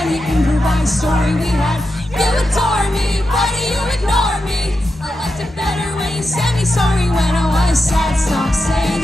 and you story we had. You adore me, why do you ignore me? I liked it better when you said me sorry when I was sad. Stop saying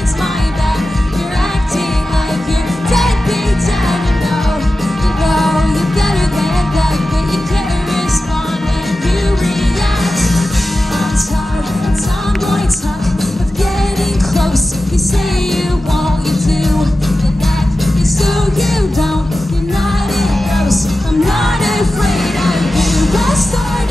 it's my bad.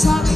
socks.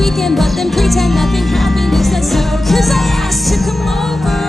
weekend, but then pretend nothing happened. Is that so? Cause I asked to come over,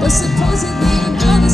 but supposedly another.